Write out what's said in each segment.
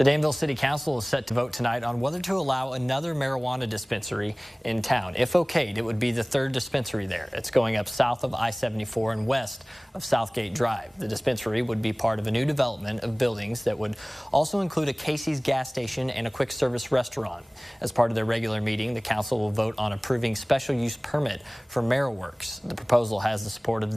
The Danville City Council is set to vote tonight on whether to allow another marijuana dispensary in town. If okayed, it would be the third dispensary there. It's going up south of I-74 and west of Southgate Drive. The dispensary would be part of a new development of buildings that would also include a Casey's gas station and a quick service restaurant. As part of their regular meeting, the council will vote on approving special use permit for MariWorks. The proposal has the support of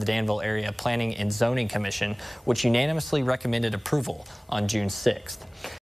the Danville Area Planning and Zoning Commission, which unanimously recommended approval on June 6th.